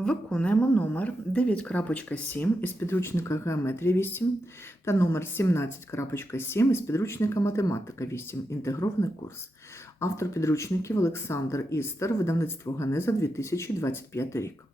Виконуємо номер 9.7 із підручника Геометрія 8 та номер 17.7 із підручника Математика 8. Інтегрований курс. Автор підручників Олександр Істер, видавництво Генеза 2025 рік.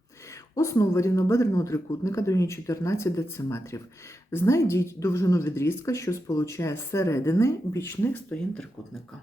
Основа рівнобедреного трикутника дорівнює 14 дециметрів. Знайдіть довжину відрізка, що сполучає середини бічних сторін трикутника.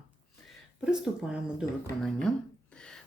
Приступаємо до виконання.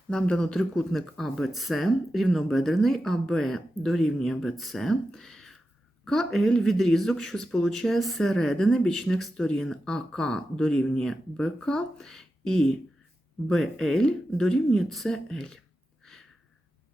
Нам дано трикутник АБЦ, рівнобедрений АБ дорівнює БЦ, КЛ відрізок, що сполучає середини бічних сторін АК дорівнює БК і БЛ дорівнює СЛ.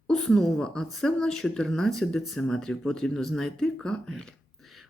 Основа АЦ в нас 14 дециметрів. Потрібно знайти КЛ.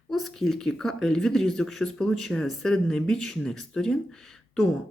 Оскільки КЛ відрізок, що сполучає середини бічних сторін, то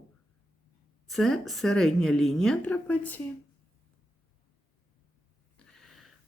це середня лінія трапеції.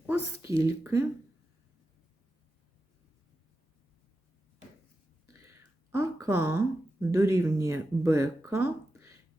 Оскільки АК дорівнює БК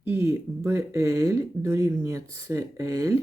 і БЛ дорівнює СЛ,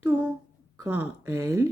то КЛ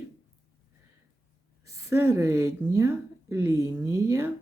середня лінія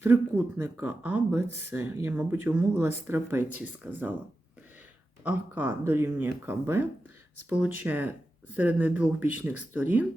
трикутника АБЦ. Я, мабуть, умовилась трапеції сказала. АК дорівнює КБ, сполучає середини двох бічних сторін,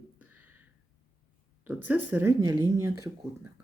то це середня лінія трикутника.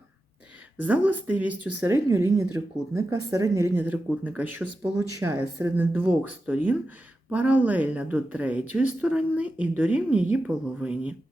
За властивістю середньої лінії трикутника, середня лінія трикутника, що сполучає середини двох сторін, паралельна до третьої сторони і дорівнює її половині.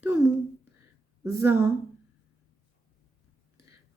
Тому за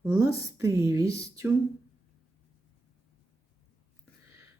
властивістю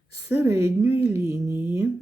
середньої лінії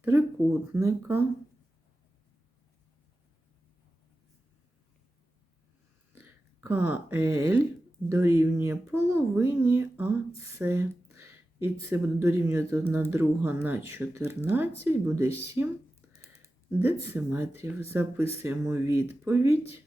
трикутника КЛ дорівнює половині АС. І це буде дорівнювати 1 друга на 14, буде 7 дециметрів. Записуємо відповідь.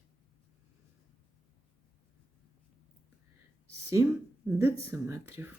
7 дециметрів.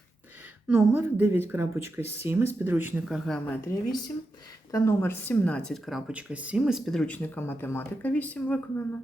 Номер 9.7 із підручника Геометрія 8 та номер 17.7 із підручника Математика 8 виконано.